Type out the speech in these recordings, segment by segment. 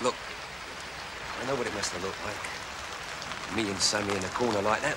Look, I know what it must have looked like. Me and Sammy in a corner like that.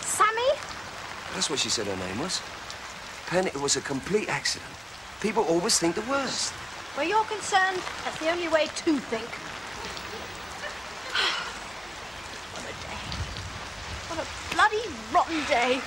Sammy? That's what she said her name was. Pen, it was a complete accident. People always think the worst. Where you're concerned, that's the only way to think. what a day. What a bloody rotten day.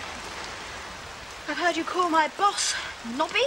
I've heard you call my boss Nobby.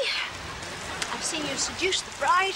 I've seen you seduce the bride.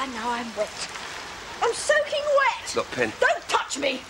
And now I'm wet. I'm soaking wet! Look, Pen. Don't touch me!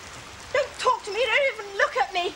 Don't talk to me, don't even look at me!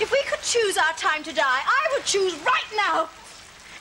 If we could choose our time to die, I would choose right now!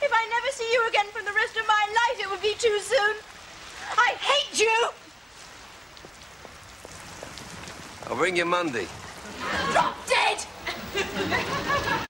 If I never see you again for the rest of my life, it would be too soon. I hate you! I'll ring you Monday. Drop dead!